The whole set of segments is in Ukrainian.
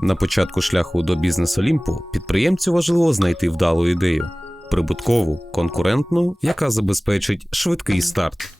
На початку шляху до бізнес Олімпу підприємцю важливо знайти вдалу ідею, прибуткову, конкурентну, яка забезпечить швидкий старт.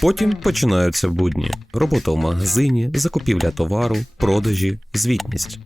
Потім починаються будні: робота в магазині, закупівля товару, продажі, звітність.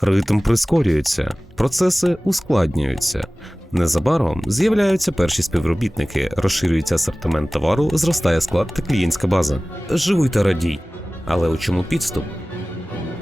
Ритм прискорюється, процеси ускладнюються. Незабаром з'являються перші співробітники, розширюється асортимент товару, зростає склад та клієнтська база. Живий та радій. Але у чому підступ?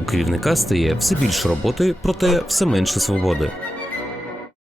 У керівника стає все більше роботи, проте все менше свободи.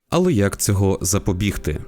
Але як цього запобігти?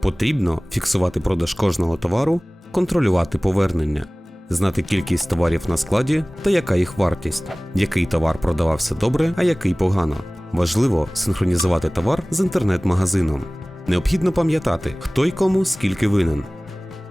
Потрібно фіксувати продаж кожного товару, контролювати повернення, знати кількість товарів на складі та яка їх вартість, який товар продавався добре, а який погано. Важливо синхронізувати товар з інтернет-магазином. Необхідно пам'ятати, хто й кому скільки винен,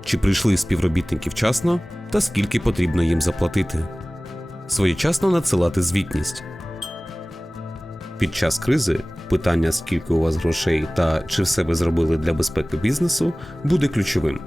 чи прийшли співробітники вчасно та скільки потрібно їм заплатити. Своєчасно надсилати звітність. Під час кризи питання, скільки у вас грошей та чи все ви зробили для безпеки бізнесу, буде ключовим.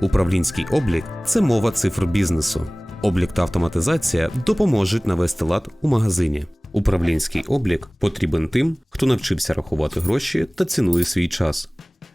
Управлінський облік це мова цифр бізнесу. Облік та автоматизація допоможуть навести лад у магазині. Управлінський облік потрібен тим, хто навчився рахувати гроші та цінує свій час.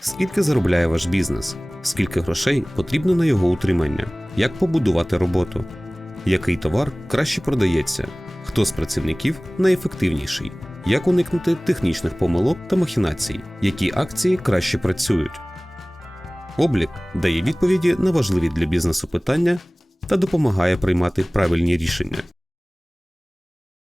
Скільки заробляє ваш бізнес? Скільки грошей потрібно на його утримання? Як побудувати роботу? Який товар краще продається? Хто з працівників найефективніший? Як уникнути технічних помилок та махінацій? Які акції краще працюють? Облік дає відповіді на важливі для бізнесу питання та допомагає приймати правильні рішення.